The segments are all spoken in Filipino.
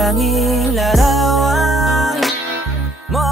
tanging larawan mo.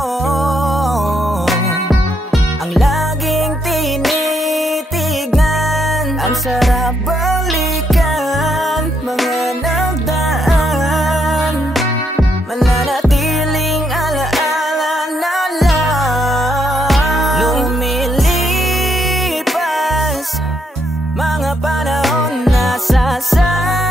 Ang laging tinitignan Ang sarap balikan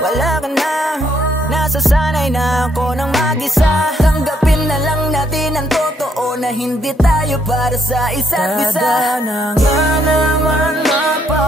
Wala ka na. Nasasanay na ako ng mag-isa. Tanggapin na lang natin ang totoo Na hindi tayo para sa isa't isa. Tada na nga naman mapagbiro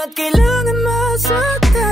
ba't kailangan masaktan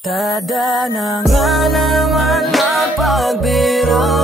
Tada na nga naman mapagbiro.